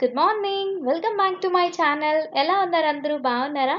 Good morning welcome back to my channel ఎలా ఉన్నారు అందరూ? బాగున్నారా?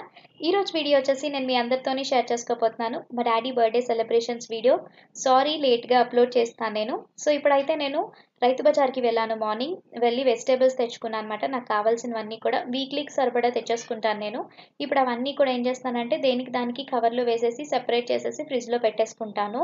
ఈరోజు వీడియో వచ్చేసి నేను మీ అందరితోని షేర్ చేసుకోపోతున్నాను మా daddy birthday celebrations video sorry లేట్గా అప్లోడ్ చేస్తాను నేను. సో ఇప్పుడైతే నేను రైతు బజార్కి వెళ్ళాను మార్నింగ్. వెళ్ళి వెజిటేబుల్స్ తెచ్చుకున్నాను అనమాట నాకు కావాల్సినవన్నీ కూడా వీక్లీకి సరిపడా తెచ్చేసుకుంటాను నేను. ఇప్పుడు అవన్నీ కూడా ఏం చేస్తానంటే దేనికి దానికి కవర్లో వేసేసి సెపరేట్ చేసేసి ఫ్రిడ్జ్లో పెట్టేసుకుంటాను.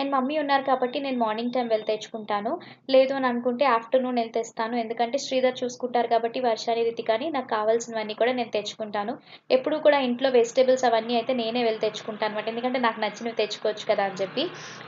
అండ్ మమ్మీ ఉన్నారు కాబట్టి నేను మార్నింగ్ టైం వెళ్ళి తెచ్చుకుంటాను. లేదు అని అనుకుంటే ఆఫ్టర్నూన్ వెళ్ళి తెస్తాను. ఎందుకంటే శ్రీధర్ చూసుకుంటారు కాబట్టి వర్షాని రీతి కానీ నాకు కావాల్సినవన్నీ కూడా నేను తెచ్చుకుంటాను. ఎప్పుడు కూడా ఇంట్లో వెజిటేబుల్స్ అవన్నీ అయితే నేనే వెళ్ళి తెచ్చుకుంటాను అనమాట ఎందుకంటే నాకు నచ్చినవి తెచ్చుకోవచ్చు కదా అని చెప్పి.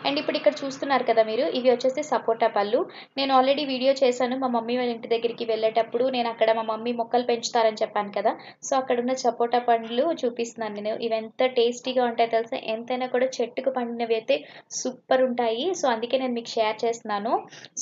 అండ్ ఇప్పుడు ఇక్కడ చూస్తున్నారు కదా మీరు ఇవి వచ్చేసి సపోటా పళ్ళు. నేను ఆల్రెడీ వీడియో చేశాను మా మమ్మీ వాళ్ళ ఇంటి దగ్గరికి వెళ్ళేటప్పుడు నేను అక్కడ మా మమ్మీ మొక్కలు పెంచుతారని చెప్పాను కదా. సో అక్కడ ఉన్న సపోటా పండ్లు చూపిస్తున్నాను నేను. ఇవి ఎంత టేస్టీగా ఉంటాయో తెలుసా? ఎంతైనా కూడా చెట్టుకు పండినవి అయితే సూపర్ ఉంటాయి. సో అందుకే నేను మీకు షేర్ చేస్తున్నాను.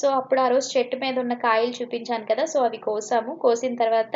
సో అప్పుడు ఆ రోజు చెట్టు మీద ఉన్న కాయలు చూపించాను కదా. సో అవి కోసాము. కోసిన తర్వాత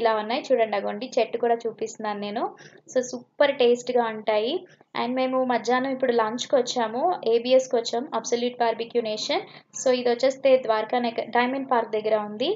ఇలా ఉన్నాయి. చూడండి అగోండి చెట్టు కూడా చూపిస్తున్నాను నేను. సో సూపర్ టేస్ట్గా ఉంటాయి. అండ్ మేము మధ్యాహ్నం ఇప్పుడు లంచ్కి వచ్చాము ఏబిఎస్కి వచ్చాము అబ్సల్యూట్ బార్బిక్యూ నేషన్ సో ఇది వచ్చేస్తే ద్వారకా నగర్ డైమండ్ పార్క్ దగ్గర ఉంది.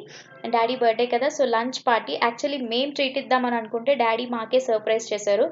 డాడీ బర్త్డే కదా సో లంచ్ పార్టీ యాక్చువల్లీ మేము ట్రీట్ ఇద్దామని అనుకుంటే డాడీ మాకే సర్ప్రైజ్ చేశారు.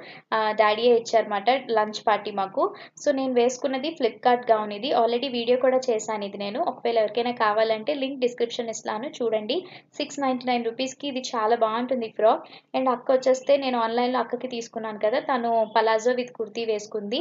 డాడీయే ఇచ్చారన్నమాట లంచ్ పార్టీ మాకు. సో నేను వేసుకున్నది ఫ్లిప్కార్ట్ గౌన్ ఇది ఆల్రెడీ వీడియో కూడా చేశాను ఇది నేను. ఒకవేళ ఎవరికైనా కావాలంటే లింక్ డిస్క్రిప్షన్ ఇస్తాను చూడండి. సిక్స్ నైంటీ నైన్ రూపీస్కి ఇది చాలా బాగుంటుంది ఫ్రాక్. అండ్ అక్క వచ్చేస్తే నేను ఆన్లైన్లో అక్కకి తీసుకున్నాను కదా తను పలాజో విత్ కుర్తీ చేసుకుంది.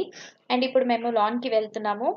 అండ్ ఇప్పుడు మేము లాన్కి వెళ్తున్నాము.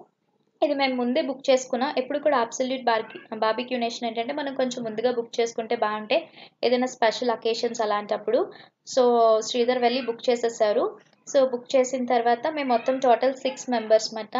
ఇది మేము ముందే బుక్ చేసుకున్నాం ఎప్పుడు కూడా అబ్సల్యూట్ బార్కి బాబిక్యూ నేషన్ ఏంటంటే మనం కొంచెం ముందుగా బుక్ చేసుకుంటే బాగుంటే ఏదైనా స్పెషల్ అకేషన్స్ అలాంటప్పుడు. సో శ్రీధర్ వెళ్ళి బుక్ చేసేసారు. సో బుక్ చేసిన తర్వాత మేము మొత్తం టోటల్ సిక్స్ మెంబర్స్ మాట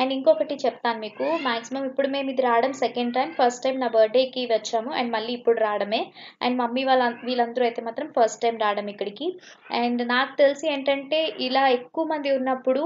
అండ్ ఇంకొకటి చెప్తాను మీకు. మ్యాక్సిమం ఇప్పుడు మేము ఇది రావడం సెకండ్ టైం ఫస్ట్ టైం నా బర్త్డేకి వచ్చాము. అండ్ మళ్ళీ ఇప్పుడు రావడమే. అండ్ మమ్మీ వాళ్ళ వీళ్ళందరూ అయితే మాత్రం ఫస్ట్ టైం రావడం ఇక్కడికి. అండ్ నాకు తెలిసి ఏంటంటే ఇలా ఎక్కువ మంది ఉన్నప్పుడు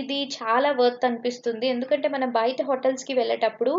ఇది చాలా వర్త్ అనిపిస్తుంది. ఎందుకంటే మనం బయట హోటల్స్కి వెళ్ళేటప్పుడు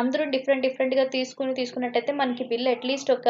అందరూ డిఫరెంట్ డిఫరెంట్గా తీసుకుని తీసుకున్నట్టయితే మనకి బిల్ అట్లీస్ట్ ఒక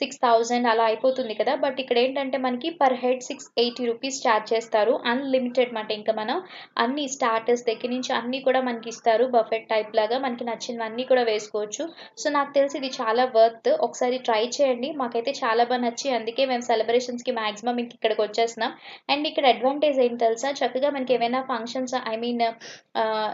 సిక్స్ థౌజండ్ అలా అయిపోతుంది కదా. బట్ ఇక్కడ ఏంటంటే మనకి per head six eighty rupees charge చేస్తారు. అన్లిమిటెడ్ మాట ఇంకా మనం. అన్ని స్టార్టర్స్ దగ్గర నుంచి అన్నీ కూడా మనకి ఇస్తారు. బఫెట్ టైప్ లాగా మనకి నచ్చినవన్నీ కూడా వేసుకోవచ్చు. సో నాకు తెలిసి ఇది చాలా వర్త్ ఒకసారి ట్రై చేయండి. మాకైతే చాలా బాగా నచ్చి అందుకే మేము సెలబ్రేషన్స్కి మ్యాక్సిమం ఇంక ఇక్కడికి వచ్చేస్తున్నాం. అండ్ ఇక్కడ అడ్వాంటేజ్ ఏంటి తెలుసా? చక్కగా మనకి ఏమైనా ఫంక్షన్స్ ఐ మీన్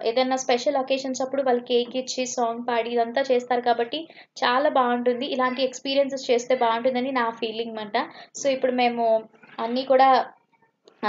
ఏదైనా స్పెషల్ అకేషన్స్ అప్పుడు వాళ్ళు కేక్ ఇచ్చి సాంగ్ పాడి ఇదంతా చేస్తారు కాబట్టి చాలా బాగుంటుంది. ఇలాంటి ఎక్స్పీరియన్సెస్ చేస్తే బాగుంటుందని నా ఫీలింగ్ అంట సో ఇప్పుడు మేము అన్నీ కూడా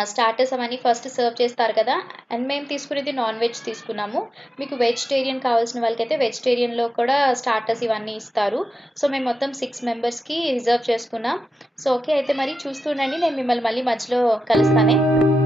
స్టార్టర్స్ అవన్నీ ఫస్ట్ సర్వ్ చేస్తారు కదా. అండ్ మేము తీసుకునేది నాన్ వెజ్ తీసుకున్నాము. మీకు వెజిటేరియన్ కావాల్సిన వాళ్ళకైతే వెజిటేరియన్లో కూడా స్టార్టర్స్ ఇవన్నీ ఇస్తారు. సో మేము మొత్తం సిక్స్ మెంబర్స్కి రిజర్వ్ చేసుకున్నాం. So okay. అయితే మరి చూస్తుండండి నేను మిమ్మల్ని మళ్ళీ మధ్యలో కలుస్తానే.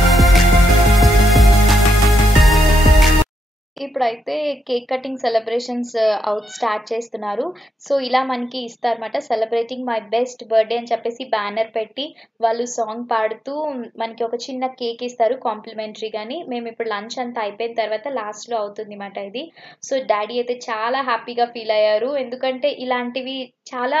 Cake cutting celebrations out start చేస్తున్నారు. సో ఇలా మనకి ఇస్తారన్నమాట. సెలబ్రేటింగ్ మై బెస్ట్ బర్త్డే అని చెప్పేసి బ్యానర్ పెట్టి వాళ్ళు సాంగ్ పాడుతూ మనకి ఒక చిన్న కేక్ ఇస్తారు కాంప్లిమెంటరీ కానీ మేము ఇప్పుడు లంచ్ అంతా అయిపోయిన తర్వాత లాస్ట్లో అవుతుంది అన్నమాట ఇది. సో డాడీ అయితే చాలా హ్యాపీగా ఫీల్ అయ్యారు. ఎందుకంటే ఇలాంటివి చాలా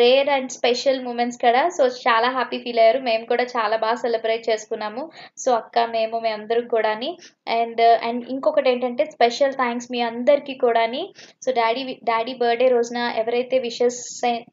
రేర్ అండ్ స్పెషల్ మూమెంట్స్ కదా సో చాలా హ్యాపీ ఫీల్ అయ్యారు. మేము కూడా చాలా బాగా సెలబ్రేట్ చేసుకున్నాము. సో అక్క మేము మీ అందరికి కూడాని. అండ్ అండ్ ఇంకొకటి ఏంటంటే స్పెషల్ థ్యాంక్స్ మీ అందరికీ కూడాని. సో డాడీ డాడీ బర్త్డే రోజున ఎవరైతే విషెస్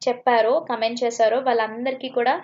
చెప్పారో కమెంట్ చేశారో వాళ్ళందరికీ కూడా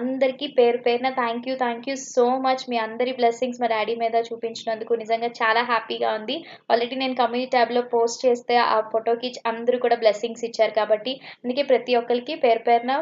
అందరికీ పేరు పేరున thank you thank you so much మీ అందరి బ్లెస్సింగ్స్ మా డాడీ మీద చూపించినందుకు నిజంగా చాలా హ్యాపీగా ఉంది. ఆల్రెడీ నేను కమ్యూనిటీ ట్యాబ్లో పోస్ట్ చేస్తే ఆ ఫోటోకి అందరూ కూడా బ్లెస్సింగ్స్ ఇచ్చారు కాబట్టి అందుకే ప్రతి ఒక్కరికి పేరు పేరున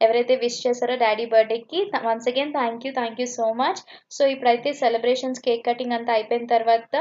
ఎవరైతే విష్ చేశారో డాడీ బర్త్డేకి once again thank you thank you so much so ఇప్పుడైతే సెలబ్రేషన్స్ కేక్ కటింగ్ అంతా అయిపోయిన తర్వాత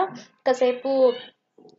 కాసేపు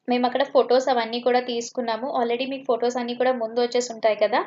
మేము అక్కడ ఫొటోస్ అవన్నీ కూడా తీసుకున్నాము. ఆల్రెడీ మీకు ఫొటోస్ అన్నీ కూడా ముందు వచ్చేసి ఉంటాయి కదా.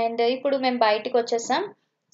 అండ్ ఇప్పుడు మేము బయటకు వచ్చేసాం.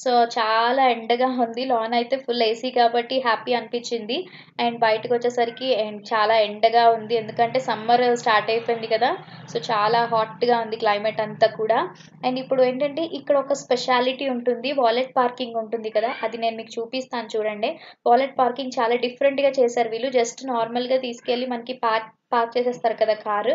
సో చాలా ఎండగా ఉంది. లాన్ అయితే ఫుల్ ఏసీ కాబట్టి హ్యాపీ అనిపించింది. అండ్ బయటకు వచ్చేసరికి అండ్ చాలా ఎండగా ఉంది. ఎందుకంటే సమ్మర్ స్టార్ట్ అయిపోయింది కదా. సో చాలా హాట్గా ఉంది క్లైమేట్ అంతా కూడా. అండ్ ఇప్పుడు ఏంటంటే ఇక్కడ ఒక స్పెషాలిటీ ఉంటుంది. వాలెట్ పార్కింగ్ ఉంటుంది కదా. అది నేను మీకు చూపిస్తాను చూడండి. వాలెట్ పార్కింగ్ చాలా డిఫరెంట్గా చేశారు వీళ్ళు. జస్ట్ నార్మల్గా తీసుకెళ్ళి మనకి పార్క్ పార్క్ చేసేస్తారు కదా కారు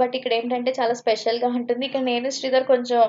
బట్ ఇక్కడ ఏంటంటే చాలా స్పెషల్గా ఉంటుంది. ఇక్కడ నేను శ్రీధర్ కొంచెం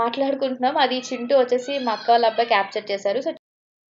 మాట్లాడుకుంటున్నాం. అది చింటూ వచ్చేసి మా అక్క వాళ్ళ అబ్బాయి క్యాప్చర్ చేశారు. సో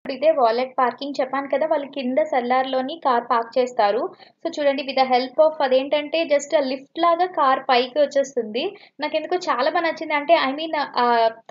ఇప్పుడు ఇదే వాలెట్ పార్కింగ్ చెప్పాను కదా వాళ్ళు కింద సెల్లార్లోని కార్ పార్క్ చేస్తారు. సో చూడండి విత్ ద హెల్ప్ ఆఫ్ అదేంటంటే జస్ట్ లిఫ్ట్ లాగా కార్ పైకి వచ్చేస్తుంది. నాకు ఎందుకో చాలా బాగా నచ్చింది. అంటే ఐ మీన్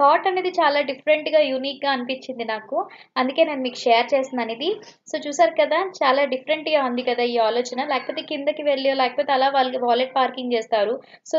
థాట్ అనేది చాలా డిఫరెంట్గా యూనిక్గా అనిపించింది నాకు. అందుకే నేను మీకు షేర్ చేస్తున్నాను ఇది. సో చూసారు కదా చాలా డిఫరెంట్గా ఉంది కదా ఈ ఆలోచన. లేకపోతే కిందకి వెళ్ళి లేకపోతే అలా వాళ్ళు వాలెట్ పార్కింగ్ చేస్తారు. సో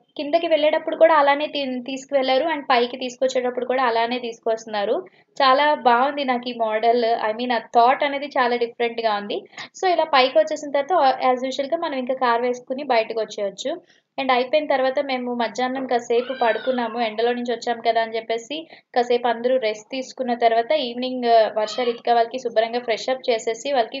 కిందకి వెళ్ళేటప్పుడు కూడా అలానే తీసుకువెళ్ళారు. అండ్ పైకి తీసుకొచ్చేటప్పుడు కూడా అలానే తీసుకొస్తున్నారు. చాలా బాగుంది నాకు ఈ మోడల్ ఐ మీన్ ఆ థాట్ అనేది చాలా డిఫరెంట్గా ఉంది. సో ఇలా పైకి వచ్చేసిన తర్వాత యాజ్ యూజువల్గా మనం ఇంకా కార్ వేసుకుని బయటకు వచ్చేయచ్చు. అండ్ అయిపోయిన తర్వాత మేము మధ్యాహ్నం కాసేపు పడుకున్నాము. ఎండలో నుంచి వచ్చాం కదా అని చెప్పేసి కాసేపు అందరూ రెస్ట్ తీసుకున్న తర్వాత ఈవినింగ్ వర్ష రితిక వాళ్ళకి శుభ్రంగా ఫ్రెష్ అప్ చేసేసి వాళ్ళకి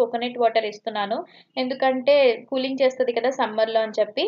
కోకోనట్ వాటర్ ఇస్తున్నాను. ఎందుకంటే కూలింగ్ చేస్తుంది కదా సమ్మర్లో అని చెప్పి.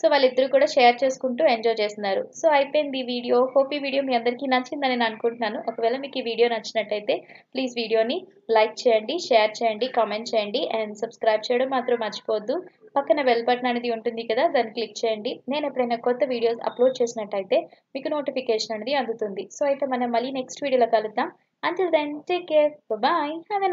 సో వాళ్ళిద్దరూ కూడా షేర్ చేసుకుంటూ ఎంజాయ్ చేస్తున్నారు. సో అయిపోయింది ఈ వీడియో. హోప్ ఈ వీడియో మీ అందరికీ నచ్చిందని నేను అనుకుంటున్నాను. ఒకవేళ మీకు ఈ వీడియో నచ్చినట్టయితే ప్లీజ్ వీడియోని లైక్ చేయండి షేర్ చేయండి కామెంట్ చేయండి అండ్ సబ్స్క్రైబ్ చేయడం మాత్రం మర్చిపోవద్దు. పక్కన బెల్ బటన్ అనేది ఉంటుంది కదా దాన్ని క్లిక్ చేయండి. నేను ఎప్పుడైనా కొత్త వీడియోస్ అప్లోడ్ చేసినట్టయితే మీకు నోటిఫికేషన్ అనేది అందుతుంది. సో అయితే మనం మళ్ళీ నెక్స్ట్ వీడియోలో కలుద్దాం. Until then take care bye have a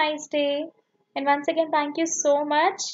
nice day and once again thank you so much